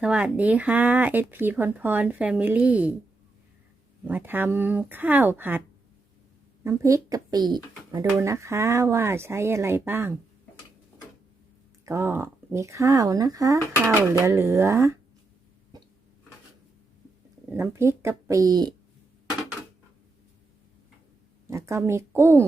สวัสดีค่ะ SP พรพรแฟมิลี่มาทำข้าวผัด น้ำพริกกะปิ มาดูนะคะว่าใช้อะไรบ้าง ก็มีข้าวนะคะ ข้าวเหลือๆ น้ำพริกกะปิ แล้วก็มีกุ้ง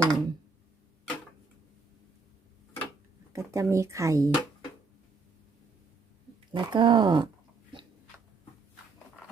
ก็จะมีไข่แล้วก็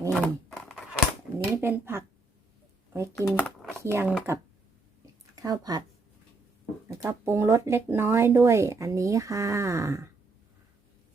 นี่อันนี้เป็นผักไว้กินเคียงกับข้าวผัด แล้วก็ปรุงรสเล็กน้อยด้วย อันนี้ค่ะ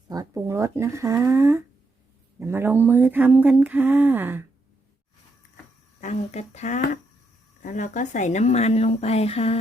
ซอสปรุงรสนะคะเดี๋ยวมาลงมือทำกันค่ะ ตั้งกระทะ แล้วเราก็ใส่น้ำมันลงไปค่ะ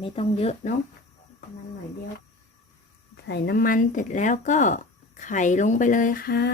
ไม่ต้องเยอะเนาะประมาณหน่อยเดียว ใส่น้ำมันเสร็จแล้วก็ ไข่ลงไปเลยค่ะ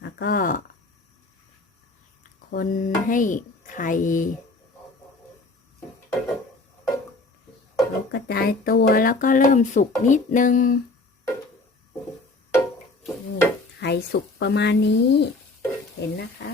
แล้วก็ คนให้ไข่เขากระจายตัวแล้วก็เริ่มสุกนิดนึง นี่ไข่สุกประมาณนี้ เห็นนะคะ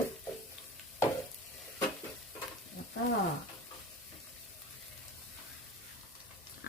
แล้วก็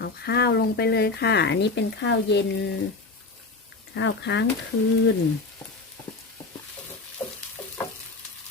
เอาข้าวลงไปเลยค่ะ อันนี้เป็นข้าวเย็น ข้าวค้างคืน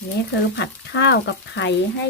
นี่คือผัดข้าวกับไข่ให้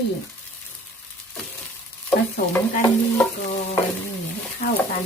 ผสมกันดีก่อนนี่ให้เข้ากัน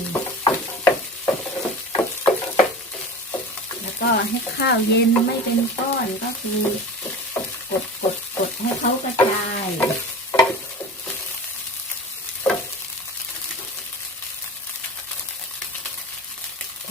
แล้วก็ให้ข้าวเย็นไม่เป็นก้อนก็คือกดกดกดให้เขากระจาย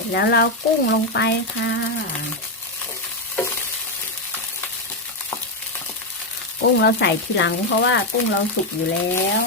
ร็จแล้วเรากุ้งลงไปค่ะ กุ้งเราใส่ทีหลังเพราะว่ากุ้งเราสุกอยู่แล้ว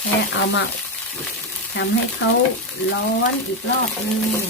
แค่เอามาทำให้เขาร้อนอีกรอบนึง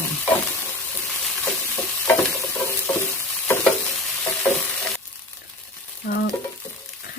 พอ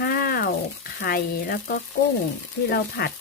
ข้าว ไข่แล้วก็กุ้งที่เราผัด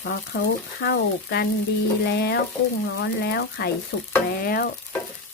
พอเขาเข้ากันดีแล้ว กุ้งร้อนแล้วไข่สุกแล้ว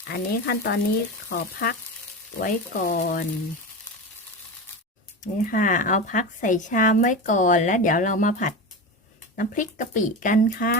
อันนี้ขั้นตอนนี้ขอพักไว้ก่อน นี่ค่ะ เอาพักใส่ชามไว้ก่อนแล้วเดี๋ยวเรามาผัดน้ำพริกกะปิกันค่ะ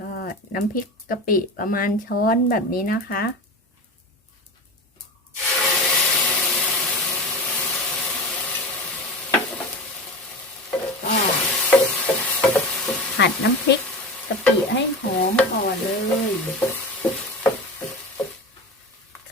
ก็น้ำพริกกะปิประมาณช้อนแบบนี้นะคะ ก็ผัดน้ำพริกกะปิให้หอมก่อนเลย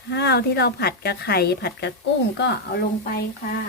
ข้าวที่เราผัดกับไข่ผัดกับกุ้งก็เอาลงไปค่ะ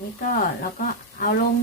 นี่ก็เราก็เอาลง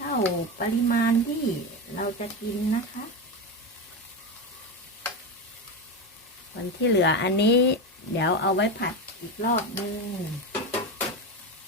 เท่าปริมาณที่เราจะกินนะคะ ส่วนที่เหลืออันนี้เดี๋ยวเอาไว้ผัดอีกรอบนึง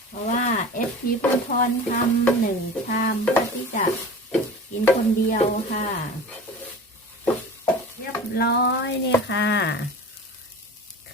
เพราะว่าเอฟพีพพรทำหนึ่งชามเพื่อที่จะกินคนเดียวค่ะ เรียบร้อยเนี่ยค่ะ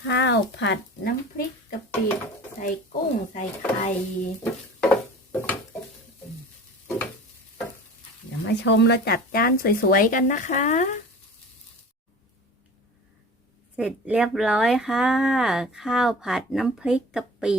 ข้าวผัดน้ำพริกกะปิใส่กุ้งใส่ไข่ มาชมเราจัดจานสวยๆกันนะคะ เสร็จเรียบร้อยค่ะ ข้าวผัดน้ำพริกกะปิ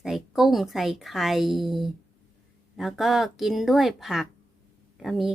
ใส่กุ้งใส่ไข่ แล้วก็กินด้วยผัก ก็มี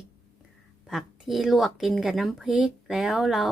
ผักที่ลวกกินกับน้ำพริกแล้วเรา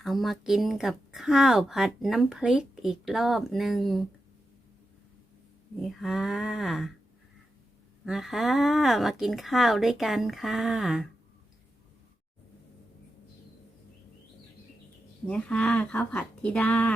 เอามากินกับข้าวผัดน้ำพริกอีกรอบหนึ่งนี่ค่ะ มาค่ะมากินข้าวด้วยกันค่ะ เนี่ยค่ะข้าวผัดที่ได้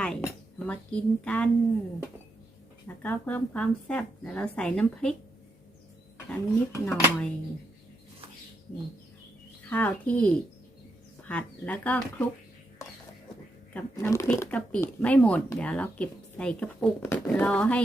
มากินกัน แล้วก็เพิ่มความแซ่บแล้วเราใส่น้ำพริกกันนิดหน่อยนี่ข้าวที่ผัดแล้วก็คลุก กับน้ำพริกกะปิไม่หมด เดี๋ยวเราเก็บใส่กระปุกรอให้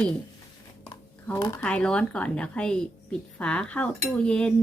เขาคลายร้อนก่อนเดี๋ยวค่อยปิดฝาเข้าตู้เย็น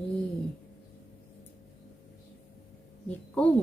นี่มีกุ้ง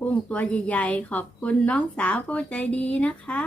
กุ้งตัวใหญ่ๆ ขอบคุณน้องสาวผู้ใจดีนะคะ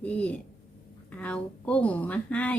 ที่เอากุ้งมาให้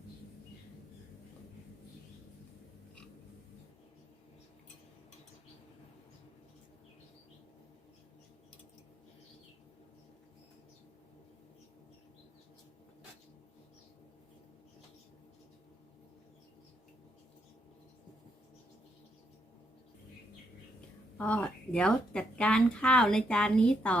ก็เดี๋ยวจัดการข้าวในจานนี้ต่อ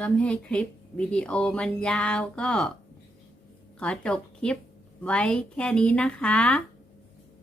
พื่อไม่ให้คลิปวิดีโอมันยาวก็ ขอจบคลิปไว้แค่นี้นะคะ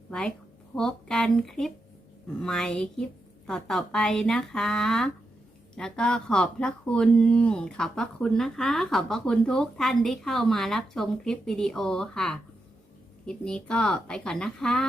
ไว้พบกันคลิปใหม่คลิปต่อๆไปนะคะ แล้วก็ขอบพระคุณ ขอบพระคุณนะคะ ขอบพระคุณทุกท่านที่เข้ามารับชมคลิปวิดีโอค่ะ คลิปนี้ก็ไปก่อนนะคะ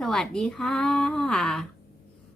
สวัสดีค่ะ